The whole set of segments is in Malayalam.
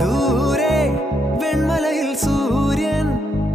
ദൂരെ വെൺമലയിൽ സൂര്യൻ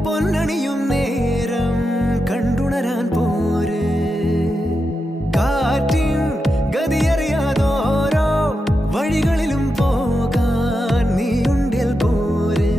പൊന്നണിയും നേരം കണ്ടുണരാൻ പോര്. കാറ്റിൻ ഗതിയറിയാതോരോ വഴികളിലും പോകാൻ നീയുണ്ടിൽ പോര്.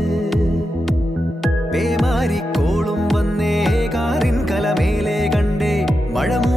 പേമാരിക്കോളും വന്നേ കാറിൻ കലമേലെ കണ്ടേ മഴമൂ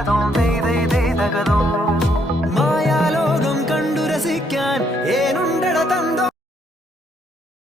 തകതോം തകതോ? മായാലോകം കണ്ടു രസിക്കാൻ ഏനുണ്ടട തന്തോ?